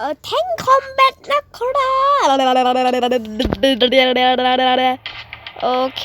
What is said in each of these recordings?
เออแทงคอมแบทนะครับโอเค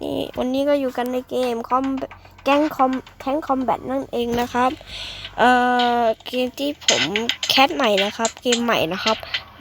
นี่วันนี้ก็อยู่กันในเกมคอมแก๊งคอมแทงคอมแบทนั่นเองนะครับ เอ่อเกมที่ผมแคสใหม่นะครับ เกมใหม่นะครับ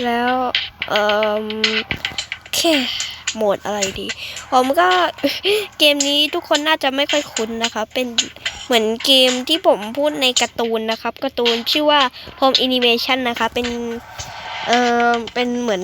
แล้วเอ่อโอเคโหมดอะไรดี ผมก็เกมนี้ทุกคนน่าจะไม่ค่อยคุ้นนะครับเป็น เหมือนเกมที่ผมพูดในการ์ตูนนะครับการ์ตูนชื่อว่า Home Animation นะคะเป็นเอ่อเป็นเหมือน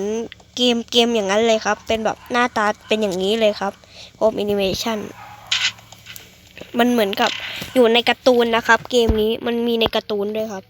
เกมเกมอย่างนั้นเลยครับ เป็นแบบหน้าตาเป็นอย่างนี้เลยครับ Home Animation มันเหมือนกับอยู่ในการ์ตูนนะครับ เกมนี้มันมีในการ์ตูนด้วยครับ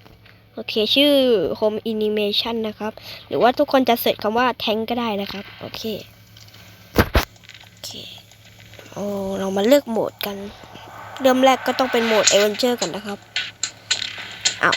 โอเค ชื่อ Home Animation นะครับ หรือว่าทุกคนจะเสิร์ชคำว่าแทงก็ได้นะครับ โอเค โอเค โอ้ เรามาเลือกโหมดกัน เริ่มแรกก็ต้องเป็นโหมด a อเวนเจอร์กันนะครับอ้าว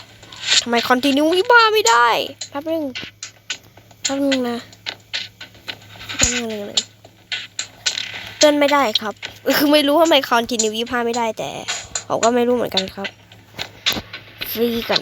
ทำไมคอนติเนียวิบ้าไม่ได้แป๊บนึงแป๊บนึงนะแป๊บนึงนึงนึงเต้นไม่ได้ครับ คือไม่รู้ว่าทำไมคอนติเนียวิบ้าไม่ได้แต่ผมก็ไม่รู้เหมือนกันครับฟรีกัน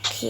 โอเค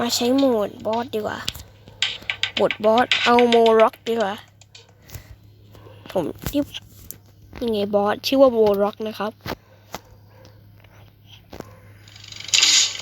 มาใช้โหมดบอสดีกว่าโหมดบอสเอาโมร็อกดีกว่า ผมที่ยังไงบอสชื่อว่าโมร็อกนะครับ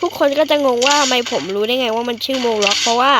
ทุกคนก็จะงงว่าทำไมผมรู้ได้ไงว่ามันชื่อโมร็อกเพราะว่า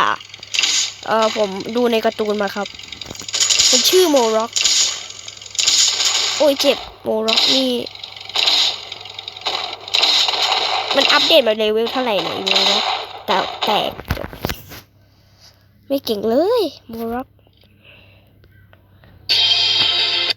เออผมดูในการ์ตูนมาครับ มันชื่อโมร็อก โอ้ยเจ็บโมร็อกนี่ มันอัปเดตมาเลเวลเท่าไหร่เนี่ยอีโมร็อก แต่แตกไม่เก่งเลยโมร็อก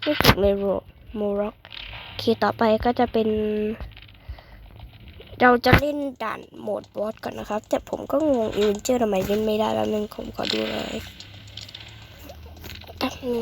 ไม่เก่งเลยโรโมร็อกโอเคต่อไปก็จะเป็น เราจะเล่นด่านโหมดบอสก่อนนะครับ แต่ผมก็งงอีเวนเจอร์ทำไมเล่นไม่ได้แล้วนึงผมขอดูเลยแป๊บนึง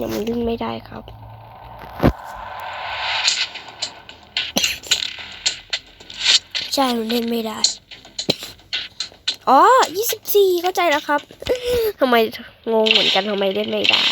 ยังมันเล่นไม่ได้ครับใช่มันเล่นไม่ได้ อ๋อยี่สิบสี่เข้าใจแล้วครับทำไมงงเหมือนกันทำไมเล่นไม่ได้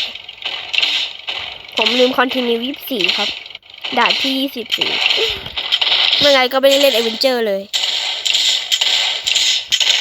ผมลืมคอนติเนียยี่สิบสี่ครับด่านที่ยี่สิบสี่เมื่อไงก็ไม่ได้เล่นเอเวนเจอร์เลย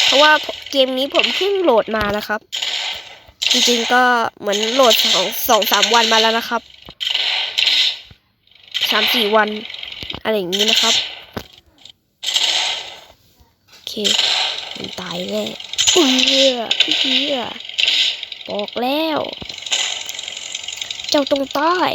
เพราะว่าเกมนี้ผมเพิ่งโหลดมานะครับ จริงๆก็เหมือนโหลดสองสองสามวันมาแล้วนะครับสามสี่วัน อะไรอย่างนี้นะครับ โอเค ตายแน่เอื้อเอื้อบอกแล้ว เจ้าต้องตาย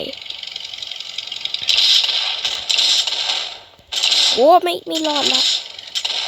โอ้ไม่ไม่รอดละ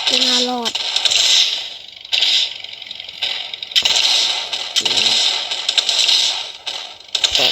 ไม่น่ารอดแต่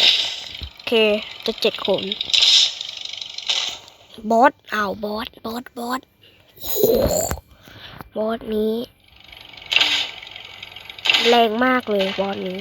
โอเค จะเจ็ดคนบอสอ้าวบอสบอสบอสโอ้บอสนี้ แรงมากเลยบอสนี้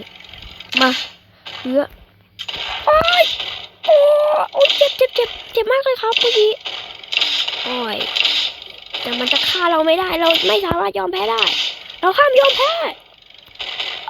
มาเยอะโอ้ยโอ้โอ้ยเจ็บเจ็บเจ็บเจ็บมากเลยครับเมื่อกี้โอ้ยแต่มันจะฆ่าเราไม่ได้ เราไม่สามารถยอมแพ้ได้ เราห้ามยอมแพ้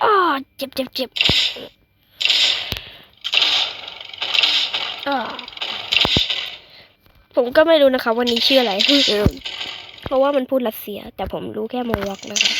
อ้อเจ็บเจ็บเจ็บอ้อผมก็ไม่รู้นะคะวันนี้ชื่ออะไร เพราะว่ามันพูดรัสเซีย แต่ผมรู้แค่โมร็อกนะคะ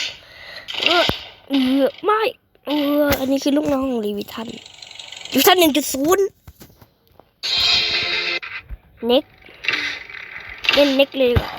เออไม่เอออันนี้คือลูกน้องของรีวิทันรีวิทันหนึ่งจุดศูนย์เน็กเล่นเน็กเลยดีกว่า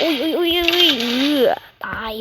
อุ้ยอุ้ยอุ้ยอุ้ยเออตาย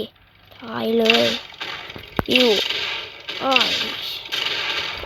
ตายเลยอิวอ้อย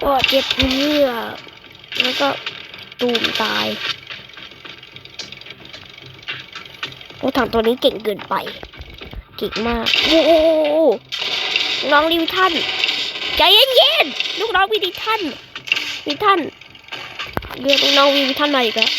อ้อเจ็บเนื้อแล้วก็ตูมตาย โอ้ถังตัวนี้เก่งเกินไป เก่งมาก โอ้โอ้โอ้น้องรีวิทันใจเย็นๆลูกน้องวิวิทันวิทันเรียกลูกน้องวิวิทันมาอีกแล้ว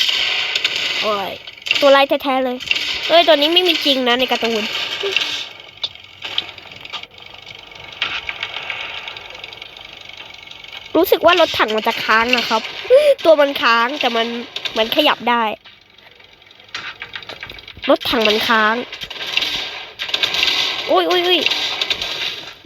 โอ้ยตัวลายแท้ๆเลยเอ้ยตัวนี้ไม่มีจริงนะในการ์ตูนรู้สึกว่ารถถังมันจะค้างนะครับ ตัวมันค้างแต่มันมือนขยับได้ รถถังมันค้างอุ้ยอุ้ยอุ้ย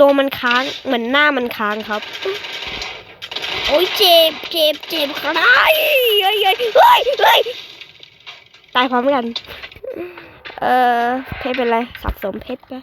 ตัวมันค้างเหมือนหน้ามันค้างครับ โอ้ยเจ็บเจ็บเจ็บครับเฮ้ยเฮ้ยเฮ้ยเฮ้ยตายพร้อมกัน เออเพชรเป็นไรสับสมเพชรปะ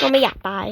ก็ไม่อยากตาย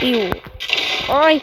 ปิวโอ้ย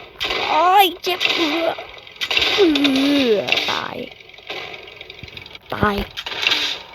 อ้ยเจ็บเอือเอือตาย ตาย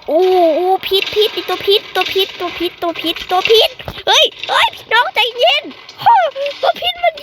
โอ้โอ้พิษพิษตัวพิษตัวพิษตัวพิษตัวพิษตัวพิษเฮ้ยเฮ้ยน้องใจเย็นตัวพิษมัน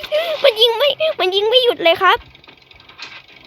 มันยิงไม่มันยิงไม่หยุดเลยครับ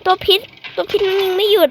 ตัวพิษตัวพิษมันยิงไม่หยุด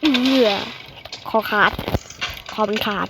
เอือคอขาดคอมันขาด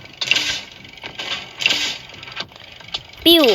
ปิ้ว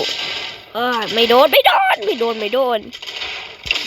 เออไม่โดนไม่โดนไม่โดนไม่โดน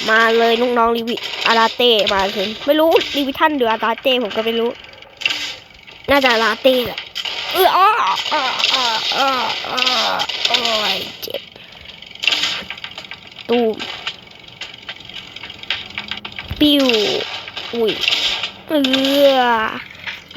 มาเลยน้องน้องๆรีวิอาราเต้มาถึงไม่รู้รีวิท่านหรืออาราเต้ผมก็ไม่รู้ น่าจะอาราเต้แหละเอออ้ออ้ออ้ออ้ออ้อโอ้ยเจ็บตูมปิวอุ้ยเออ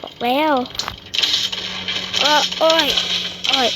บอกแล้วเออโอ้ยโอ้ย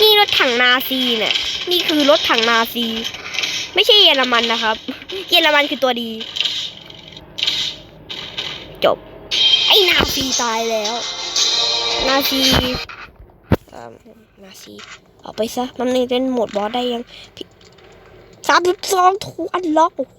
นี่รถถังนาซีเนี่ยนี่คือรถถังนาซี ไม่ใช่เยอรมันนะครับ เยอรมันคือตัวดี จบ ไอ้นาซีตายแล้ว นาซีเอ่อนาซีเอาไปซะมันนี่เล่นโหมดบอสได้ยังสามสิบสองทวนล็อกโอ้โห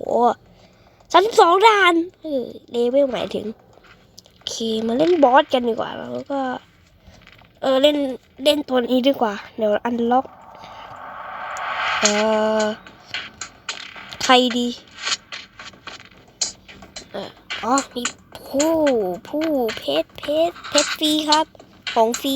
สามสิบสองด่านเออเลเวลหมายถึงโอเคมาเล่นบอสกันดีกว่าแล้วก็เออเล่นเล่นตัวนี้ดีกว่า เดี๋ยวอันล็อกเออ ใครดีเอออ๋อมีผู้ผู้เพชรเพชรเพชรฟรีครับ ของฟรี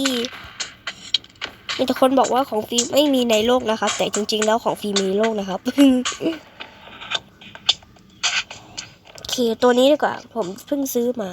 มีแต่คนบอกว่าของฟรีไม่มีในโลกนะครับ แต่จริง ๆ แล้วของฟรีมีโลกนะครับโอเคตัวนี้ดีกว่า ผมเพิ่งซื้อมา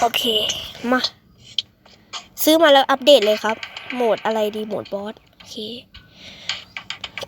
โอเค มา ซื้อมาแล้วอัปเดตเลยครับ โหมดอะไรดีโหมดบอส โอเค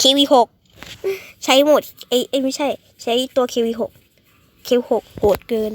KV6 ใช้โหมดเอ้ยเอ้ไม่ใช่ ใช้ตัว KV6 KV6 โหดเกิน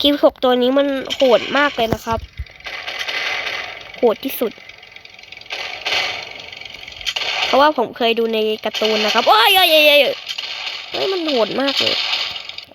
KV6 ตัวนี้มันโหดมากเลยนะครับ โหดที่สุด เพราะว่าผมเคยดูในการ์ตูนนะครับโอ้ยเอ้ยเยอ้ยเฮ้ยมันโหดมากเลย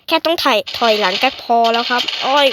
แค่ต้องถ่ายถอยหลังก็พอแล้วครับโอ้ย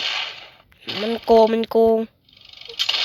มันโกงมันโกง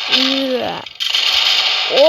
เอือโอ้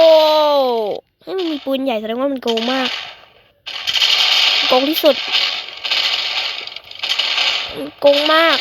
ให้ยมันมีปืนใหญ่แสดงว่ามันโกงมาก โกงที่สุด โกงมาก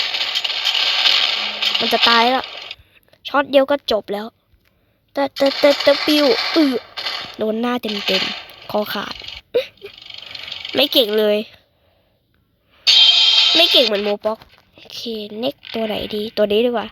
มันจะตายล้วช็อตเดียวก็จบแล้วแต่แต่แต่แต่ปิวเออโดนหน้าเต็มเต็มๆคอขาด ไม่เก่งเลย ไม่เก่งเหมือนโมป็อกโอเคเน็กตัวไหนดี ตัวนี้ดีกว่า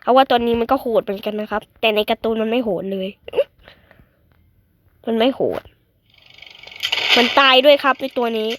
เพราะว่าตัวนี้มันก็โหดเหมือนกันนะครับ แต่ในการ์ตูนมันไม่โหดเลย มันไม่โหด มันตายด้วยครับในตัวนี้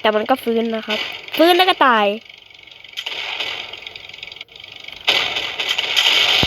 แต่มันก็ฟื้นนะครับ ฟื้นแล้วก็ตาย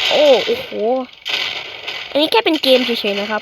โอ้โอ้โห อันนี้แค่เป็นเกมเฉยๆนะครับ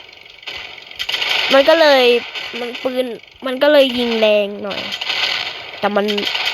มันก็เลยมันปืนมันก็เลยยิงแรงหน่อย แต่มัน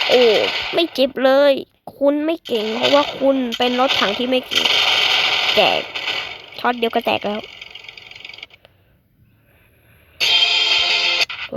โอ้ไม่เจ็บเลย คุณไม่เก่ง เพราะว่าคุณเป็นรถถังที่ไม่เก่งแตกช็อตเดียวก็แตกแล้ว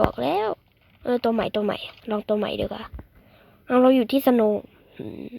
บอกแล้วเออตัวใหม่ตัวใหม่ ลองตัวใหม่ดีกว่าเอาเราอยู่ที่สโนว์อืม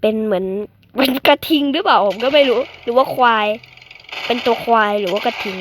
เป็นเหมือนเป็นกระทิงหรือเปล่าผมก็ไม่รู้ หรือว่าควาย เป็นตัวควายหรือว่ากระทิง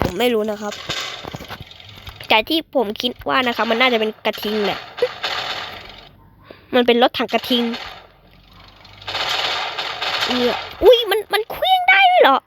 ผมไม่รู้นะครับ แต่ที่ผมคิดว่านะครับมันน่าจะเป็นกระทิงแหละมันเป็นรถถังกระทิงเอออุ้ยมันมันเคลื่องได้ด้วยเหรอ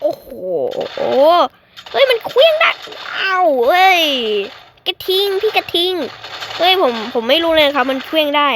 โอ้โห เฮ้ยมันเคลื่องได้อ้าวเฮ้ยกระทิงพี่กระทิงเฮ้ยผมผมไม่รู้เลยครับ มันเคลื่องได้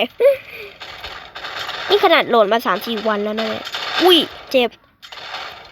นี่ขนาดโหลดมาสามสี่วันแล้วนะเนี่ยอุ้ยเจ็บ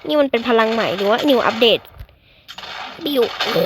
นี่มันเป็นพลังใหม่หรือว่านิวอัปเดตบิวโอ้โห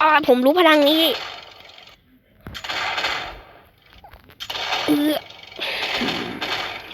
อ่าผมรู้พลังนี้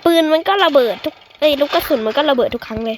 ปืนมันก็ระเบิดทุกเอ้ยลูกกระสุนมันก็ระเบิดทุกครั้งเลย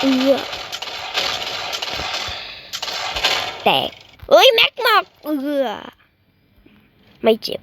เออ แตกเอ้ยแม็กมอกเออไม่เจ็บ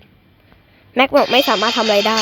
แม็กบอกไม่สามารถทำอะไรได้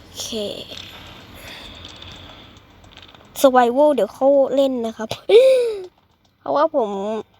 โอเค survival เดี๋ยวเขาเล่นนะครับ เพราะว่าผม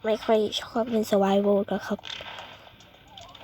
ไม่ค่อยชอบเล่น survival นะครับ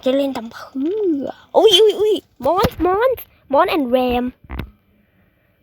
จะเล่นตำเพื่ออุ้ยอุ้ยอุ้ยมอนมอนมอนแอนด์แรม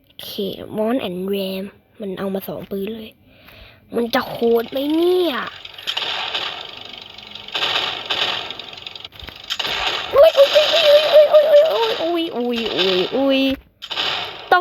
โอเคมอนแอนด์แรมมันเอามาสองปืนเลย มันจะโหดไหมเนี่ย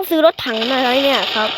ต้องซื้อรถถังมาแล้วเนี่ยครับ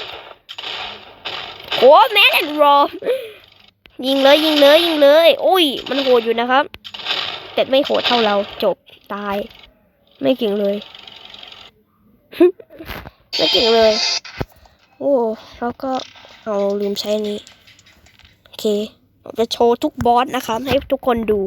โอ้แมนแอนรอยิงเลยยิงเลยยิงเลยอุ้ย มันโหดอยู่นะครับ แต่ไม่โหดเท่าเราจบตาย ไม่เก่งเลย ไม่เก่งเลย โอ้แล้วก็เอาลืมใช้อนี้โอเคจะโชว์ทุกบอสนะครับ ให้ทุกคนดู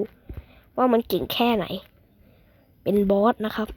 ว่ามันเก่งแค่ไหน เป็นบอสนะครับ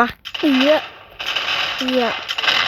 มาเอือเอือ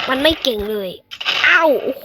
มันไม่เก่งเลยอ้าวโอ้โห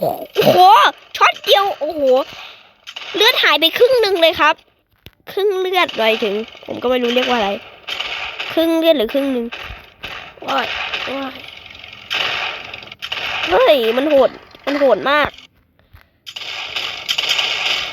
ช็อตเดียวโอ้โห เลือดหายไปครึ่งหนึ่งเลยครับ ครึ่งเลือดเลยถึง ผมก็ไม่รู้เรียกว่าอะไร ครึ่งเลือดหรือครึ่งหนึ่งว้ายว้ายเฮ้ยมันโหดมันโหดมาก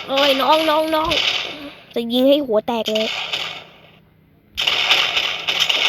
เอ้ยน้องน้องน้องจะยิงให้หัวแตกเลย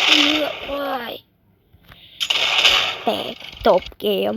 เลือดว้าย แตกจบเกม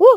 วู้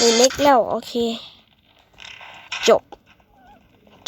มีเล็กแล้วโอเค จบ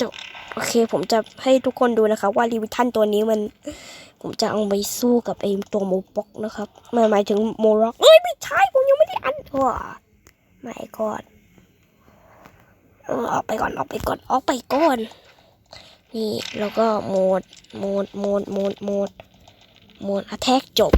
จบ โอเค ผมจะให้ทุกคนดูนะคะว่ารีวิทันตัวนี้มัน ผมจะเอาไปสู้กับไอ้ตัวโมบ็อกนะครับหมายหมายถึงโมร็อกเอ้ยไม่ใช่ผมยังไม่ได้อันตัวไม่ก่อนออออกไปก่อนออกไปก่อนออกไปก่อนนี่แล้วก็โหมดโหมดโหมดโหมดโหมด โหมดอ t แทกจบ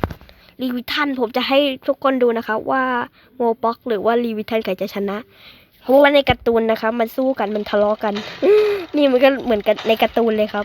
รีวิทันผมจะให้ทุกคนดูนะคะว่าโมบ็อกหรือว่ารีวิทันใครจะชนะ เพราะว่าในการ์ตูนนะคะ มันสู้กันมันทะเลาะกัน นี่มันก็เหมือนกันในการ์ตูนเลยครับ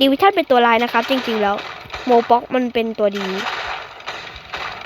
รีวิทันเป็นตัวร้ายนะครับ จริงๆแล้วโมบ็อกมันเป็นตัวดี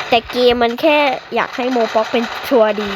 แต่เกมมันแค่อยากให้โมบ็อกเป็นตัวดี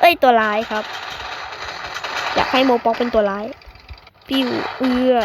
เอ้ยตัวร้ายครับ อยากให้โมบ็อกเป็นตัวร้าย ปิ้วเอือ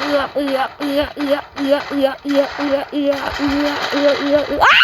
เอือเอือเอือเอือเอือเอือเอือเอือเอือเอือเอือเอือเอืออ้า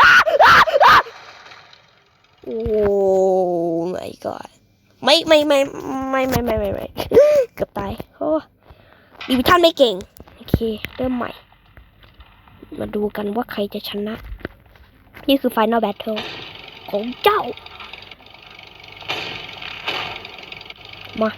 อ้าอ้าอ้าโอ้ my god ไม่ไม่ไม่ไม่ไม่ไม่ไม่ไม่เกือบตายโอ้ดีวิทันไม่เก่ง โอเค เริ่มใหม่ มาดูกันว่าใครจะชนะ นี่คือ Final Battle ของเจ้า มา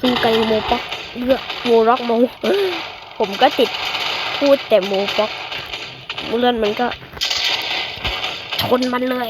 สู้กันโมป๊อก เลือกโมร็อกโมผมก็ติดพูดแต่โมป๊อกเลื่อนมันก็ ชนมันเลย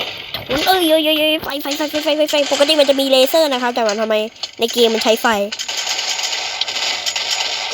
ชนเอ้ยเอ้ยเอ้ยเยไฟไฟไฟไฟไฟไฟไฟปกติมันจะมีเลเซอร์นะครับแต่มันทำไมในเกมมันใช้ไฟ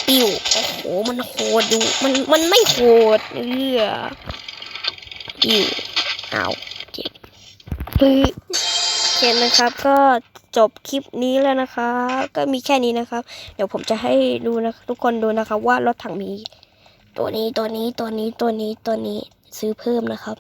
ปิ้วโอ้โหมันโหดดูมันมันไม่โหดเออปิ้วอ้าเจ็บปึ๊บโอเคนะครับก็ จบคลิปนี้แล้วนะคะ ก็มีแค่นี้นะครับ เดี๋ยวผมจะให้ดูนะทุกคนดูนะคะ ว่ารถถังมี ตัวนี้ตัวนี้ตัวนี้ตัวนี้ตัวนี้ซื้อเพิ่มนะครับ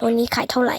ตัวนี้ขายเท่าไหร่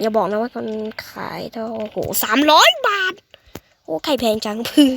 อย่าบอกนะว่ามันขายเท่าโอ้โหสามร้อยบาทโอ้ไข่แพงจังพือ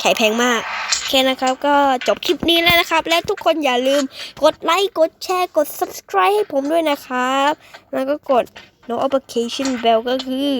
ไข่แพงมากโอเคนะครับ ก็จบคลิปนี้แล้วนะครับ และทุกคนอย่าลืมกดไลค์กดแชร์กด subscribe ให้ผมด้วยนะครับ แล้วก็กด notification bell ก็คือ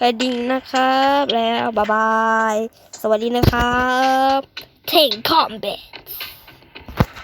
กระดิ่งนะครับ แล้วบ๊ายบาย สวัสดีนะครับ Take combat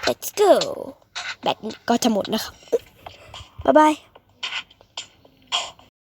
let's go แบตก็จะหมดนะครับ บ๊ายบาย